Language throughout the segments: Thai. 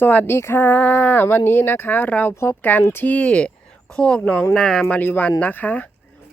สวัสดีค่ะ วันนี้นะคะเราพบกันที่โคกหนองนามาริวันนะคะ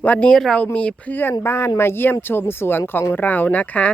วันนี้เรามีเพื่อนบ้านมาเยี่ยมชมสวนของเรานะคะ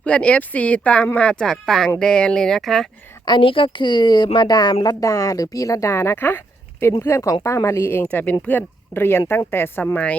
เพื่อน FC ตามมาจากต่างแดนเลยนะคะ อันนี้ก็คือมาดามรัดดาหรือพี่รัดดานะคะ เป็นเพื่อนของป้ามารีเองจะเป็นเพื่อนเรียนตั้งแต่สมัย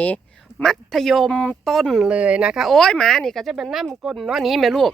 มัธยมต้นเลยนะคะ โอ้ยหมานี่ก็จะเป็นน้ำก้นเนาะนี้แม่ลูก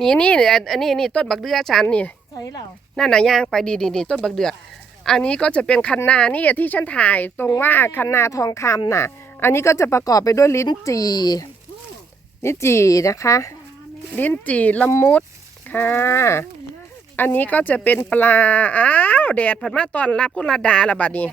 นี่นี่อันอันนี้นี่ต้นบักเดือฉันนี่ใช่เรานั่นน่ะย่างไปดีดีนี่ต้นบักเดืออันนี้ก็จะเป็นคันนานี่ที่ฉันถ่ายตรงว่าคันนาทองคำน่ะ อันนี้ก็จะประกอบไปด้วยลิ้นจี่ลิ้นจี่นะคะ ลิ้นจี่ละมุดค่ะ อันนี้ก็จะเป็นปลาอ้าวแดดผัดมาตอนรับคุณระดาละบัดนี้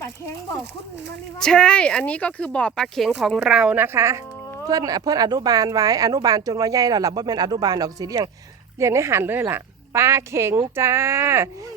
ปลาแข็งบอกคุณมันนี่ว่าใช่อันนี้ก็คือบ่อปลาเข็งของเรานะคะ เพื่อนเพื่อนอนุบาลไว้อนุบาลจนว่าใหญ่แล้วล่ะบ่เป็นอนุบาลดอกสีเลี้ยงเลี้ยงในหันเลยล่ะปลาเข็งจ้า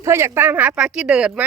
เธออยากตามหาปลากี้เดิดไหม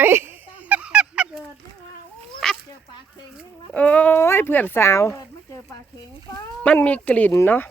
เกิดนี่ว่าโอ้ยเจอปลาเข็งนี่ว่าโอ้ยเพื่อนสาวเกิดไม่เจอปลาเข็งป้ามันมีกลิ่นเนาะ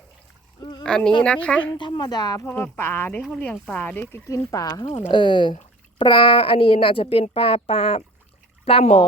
อันนี้นะคะกินธรรมดาเพราะว่าปลาเด้เขาเลี้ยงปลาเด้ก็กินปลาเฮาเนาะเออ ปลาอันนี้น่าจะเป็นปลาปลาปลาหมอ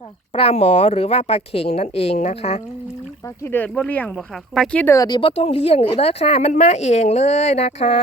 ค่ะปลาหมอหรือว่าปลาเข็งนั่นเองนะคะอืมป ลาขี้เดิดบ่เลี้ยงบ่ค่ะคุณปลากี้เดิดดีบ่ต้องเลี้ยงเลยเด้อค่ะ มันมาเองเลยนะคะ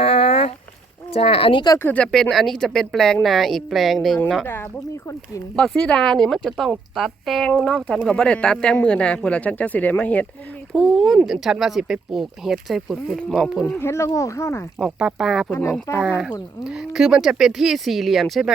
จ้าอันนี้ก็คือจะเป็นอันนี้จะเป็นแปลงนาอีกแปลงหนึ่งเนาะปลขี้ดบ่มีคนกินบักซีดานี่มันจะต้องตัดแต่งเนาะฉันก็บ่ได้ตัดแต่งมือนะพุ่นละฉันจะสิได้มาเฮ็ดบ่มีคนพูนฉันว่าสิไปปลูกเฮ็ดใส่พุ่นพุ่นหมองพุ่นเห็นละโงกเข้าน่ะหมองปลาปลาพุ่นหมองปลาพุ่นอืมคือมันจะเป็นที่สี่เหลี่ยมใช่ไหม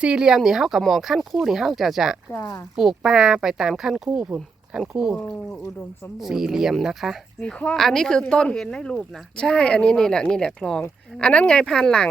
สี่เหลี่ยมนี่เฮากับมองขั้นคู่นี่เฮาจะจะจ้าปลูกปลาไปตามขั้นคู่พุ่น ขั้นคู่โอ้อุดมสมบูรณ์สี่เหลี่ยมนะคะ มีข้ออันนี้คือต้นที่เราเห็นในรูปนะใช่ อันนี้นี่แหละนี่แหละคลอง อันนั้นไงพานหลัง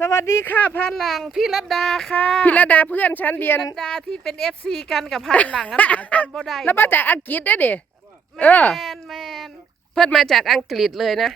สวัสดีค่ะพันหลังพี่รัตดาค่ะพิรดาเพื่อนฉันเรียน พี่รัตดาที่เป็นเอฟซีกันกับพันหลังนั่นหาจำบ่ได้แล้วมาจากอังกฤษได้ดิแมเออนแมนเพื่อนมาจากอังกฤษเลยนะ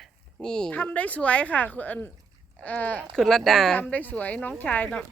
นี่ ทำได้สวยค่ะคุณเอ่อคุณรัตดา ทำได้สวยน้องชายเนาะ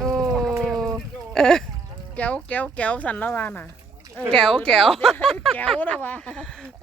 โอ้ เออ แก้วแก้วแก้วสันละวาน่ะเออแก้วแก้วแก้วละวา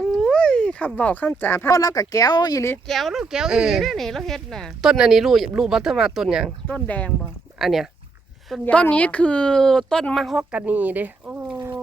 อุ้ยคำบอกคำจ่าพ่อแล้วกับแก้วอีหลิแก้วแล้วแก้วเออีอนี่นี่เราเฮ็ดน่ะ ต้นอันนี้รู้รู้บัตเตอร์มาต้นหยังต้นแดงบ่อันเนี้ยต้นยางต้นนี้บ่คือต้นมะฮอกกานีเด้โอ้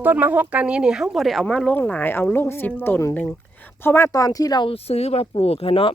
ต้นมะฮอกกานีนี่เฮาบ่ได้เอามาลงหลายเอาลงแม่นสิบบ่ต้นหนึ่งเพราะว่าตอนที่เราซื้อมาปลูกค่ะเนาะ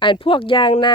ไอ้พวกยางนา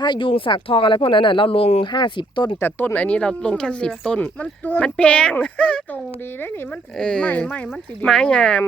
พายุงสักทองอะไรพวกนั้นน่ะเราลงห้าสิบต้น แต่ต้นอันนี้เราลงแค่สิบต้น มันตัวมันแพงมันตรงดีได้นี่มันเออ ไม่ไม่มันสิดีไม้งาม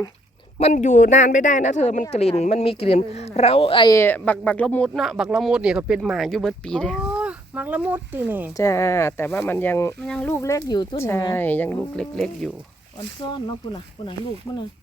มันอยู่นานไม่ได้นะเธอมันกลิ่น มันมีกลิ่นเราไอ้บักบักละมุดเนาะบักละมุดเนี่ยก็เป็นหมาอยู่เบิดปีเด้โอ้มักละมุดตินี่จ้าแต่ว่ามันยังมันยังลูกเล็กอยู่ตัวนี้ใช่ยังลูกเล็กๆอยู่มันซ่อนเนาะพุ่นน่ะพุ่นน่ะลูกมันน่ะต้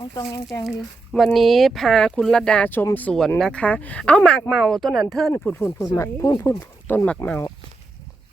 องต้องแองแจงอยู่วันนี้พาคุณระดาชมสวนนะคะ เอาหมากเมาต้นนั้นเทินพูนพูนพูนหมากพูนพูนต้นหมากเมา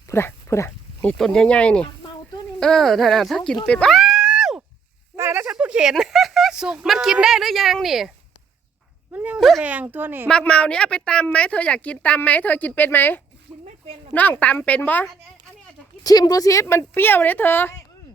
พูดอะพูดอะนี่ต้นใหญ่ๆนี่ เมาตัวนี้เออถ้าถ้ากินเป็ดว้าวตายแล้วฉันเพิ่งเห็น สุกมันกินได้หรือยังนี่ มันยังแดงตัวนี้หมากเมานี่เอาไปตำไหมเธออยากกินตำไหมเธอกินเป็นไหมกินไม่เป็นหรอกน้องตำเป็นบ่อันนี้อันนี้อาจจะกินชิมดูสิมันเปรี้ยวเลยเธอได้อืม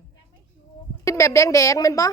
กินแบบแดงๆมันบ่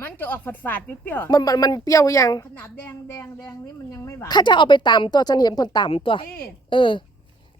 มันจะออกฝาดฝาดๆเปรี้ยวมันมันมันเปรี้ยวหรือยัง ๆขนาดแดงแดงแดงนี่มันยังไม่หวานถ้าจะเอาไปตำตัวฉันเห็นคนตำตัว นี่เออ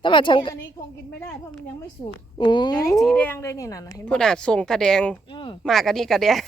แต่ว่าฉันอันนี้คงกินไม่ได้เพราะมันยังไม่สุกอือันมนี้สีแดงเลยนี่น่ะเห็นพูดอะส่งกระแดงอืมมากอันนี้กระแดง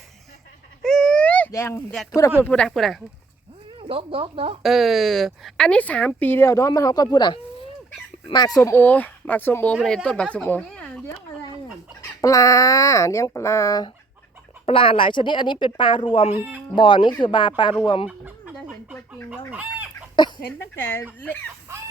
แดงแดดพูดอะพูดพูดอะพูดอะดกดกดกเออ อันนี้สามปีเดียวเนาะมันเขาก็พูดอะหมากสมโอหมากสมโอในต้นหมากสมโอเลี้ยงอะไรเนี่ยปลาเลี้ยงปลา ปลาหลายชนิดอันนี้เป็นปลารวมบ่อนี้คือบาปลารวม ได้เห็นตัวจริงแล้วเนี่ยเห็นตั้งแต่เละ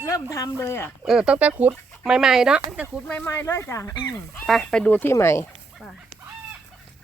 เริ่มทำเลยอะ เออตั้งแต่ขุดใหม่ๆเนาะตั้งแต่ขุดใหม่ๆเลยจ้ะอืมไปไปดูที่ใหม่ไป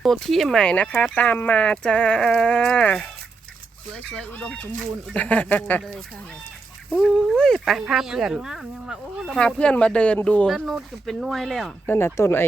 ดูที่ใหม่นะคะ ตามมาจ้าสวยสวยอุดมสมบูรณ์อุดมสมบูรณ์เลยค่ะเนี่ยอุ้ยไปพาเพื่อนยังงามยังว่าโอ้ละมุดพาเพื่อนมาเดินดูด้านนู้นก็เป็นหน่วยแล้วนั่นน่ะต้นไอ้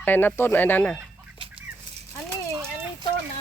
อะไรนะต้นไอ้นั้นน่ะ อันนี้อันนี้ต้นอัน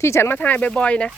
ที่ฉันมาถ่ายบ่อยๆนะ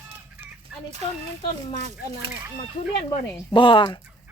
อันนี้ต้นนี่ต้นหมากอันนั้นหมากทุเรียนบ่เนี่ยบ่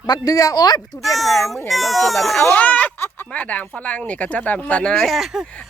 บักเดือโอ๊ยทุเรียนหามืออย่างน้องตัวละเอามาดามฝรั่งนี่ก็จะดำตาหนาย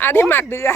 อันนี้หมักเดือ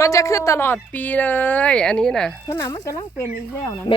มันจะขึ้นตลอดปีเลย อันนี้น่ะขนาดมันกำลังเป็นอีกแล้วนะแม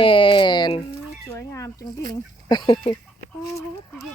นอืมสวยงามจริงๆโอ้โหถือว่า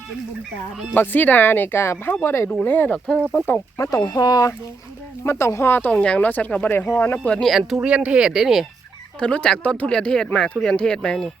เป็นบุญตาเลยบักซีดาเนี่ยก็เฮาบ่ได้ดูแลดอกเธอมันต้องมันต้องฮอดูดูได้เนอมันต้องฮอต้องหยังเนาะฉันก็บ่ได้ฮอนะเปิดนี่อันทุเรียนเทศเด้นี่เธอรู้จักต้นทุเรียนเทศมากทุเรียนเทศไหมนี่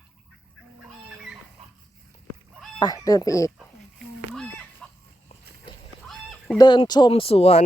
ไปเดินไปอีก เดินชมสวน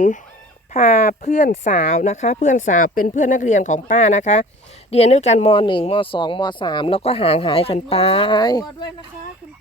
พาเพื่อนสาวนะคะ เพื่อนสาวเป็นเพื่อนนักเรียนของป้านะคะ เรียนด้วยกันมหนึ่งมสองมสามแล้วก็ห่างหายกันไปด้วยนะคะคุณป้า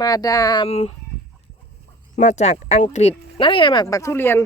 มาดามมาจากอังกฤษนั่นไงหมากบักทุเรียน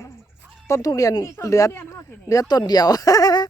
ต้นทุเรียนนี่ต้นเหลือทุรียนเฮาสิเหลือต้นเดียว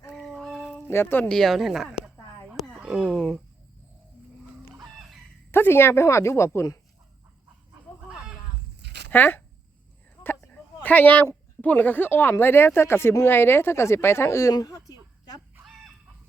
โอ้เหลือต้นเดียวนี่แหละบ้านจะตายยังไงอืมถ้าสิยางไปหอดอยู่บ่พุ่นก็หอดละฮะถ้าถ้ายางพุ่นก็คืออ้อมเลยเด้เธอกับสิเมื่อยเด้เธอกับสิไปทางอื่นเฮาสิจับ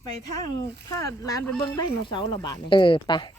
ไปทางถ้าร้านไปเบิ่งได้โนเสาร์ละบาทนี่เออไปสวย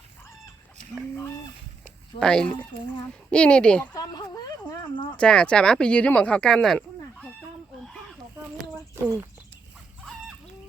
ไปงามสวยงามนี่นี่ดิขอกำห้องงามงามเนาะจ้าจ้ามาไปยืนที่หมองเขาวกันนั่นคุณน่ะขอกำเอิ้นข้างขอกำนี่วะอืม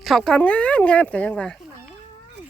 เขาวกำงามงามแต่ยังว่าคุณน่ะงาม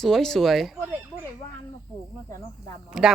สวยสวยบ่ได้บ่ได้หวานมาปลูกเนาะจ้ะเนาะดำเอาด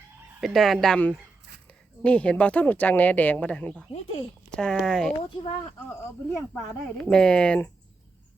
ำเป็นนาดำนี่เห็นบอกท่านหนูจังแหนแดงบ่ได้นี่บอกนี่ติใช่ โอ้ที่ว่าเออเอาไปเลี้ยงปลาได้เด้แมน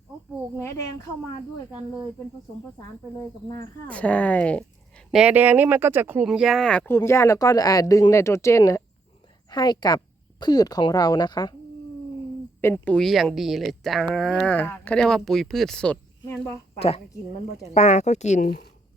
โอ้ปลูกแหนแดงเข้ามาด้วยกันเลย เป็นผสมผสานไปเลยกับนาข้าวใช่แหนแดงนี่มันก็จะคลุมหญ้าคลุมหญ้าแล้วก็อ่าดึงไนโตรเจนให้กับพืชของเรานะคะ อืม เป็นปุ๋ยอย่างดีเลยจ้าเขาเรียกว่าปุ๋ยพืชสด แม่นบ่ปลาจ้ะก็กินมันบ่จ้ะปลาก็กิน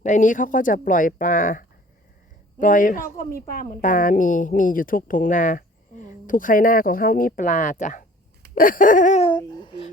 ในนี้เขาก็จะปล่อยปลา ปล่อย เราก็มีปลาเหมือนปลามีมีอยู่ทุกทงนา อืมทุกไคหน้าของเขามีปลาจ้ะ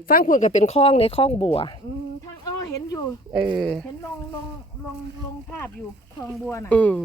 ฟังพูดก็เป็นคลองในคลองบัว อืมทางอ้อเห็นอยู่ เออ เห็นลงลงลงลงภาพอยู่คลองบัวน่ะอืม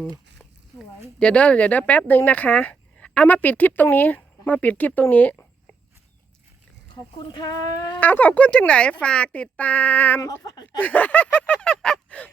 สวย เดี๋ยวเด้อเดี๋ยวเด้อแป๊บหนึ่งนะคะ เอามาปิดคลิปตรงนี้ มาปิดคลิปตรงนี้ ขอบคุณค่ะเอาขอบคุณจังไหนฝากติดตาม ขอฝาก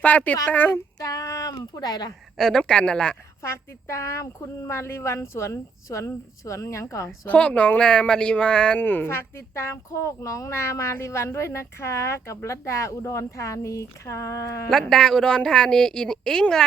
ฝากติดตาม ฝกติดตามผู้ใดล่ะ เออน้ำกันน่ะล่ะฝากติดตามคุณมารีวันสวนสวนสวนหยังก่อนสวนโคกหนองนามารีวันฝากติดตามโคกหน้องนามารีวันด้วยนะคะ กับรัตดาอุดรธานีค่ะรัตดาอุดรธานีอินอังแล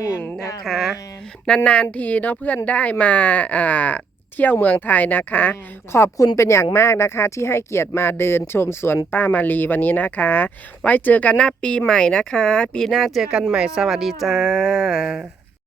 นด์นะคะ แมน นานๆทีเนาะเพื่อนได้มาอ่า เที่ยวเมืองไทยนะคะแมนจ้ะขอบคุณเป็นอย่างมากนะคะ ที่ให้เกียรติมาเดินชมสวนป้ามาลีวันนี้นะคะ ไว้เจอกันหน้าปีใหม่นะคะ ปีหน้าเจอกันใหม่สวัสดีจ้า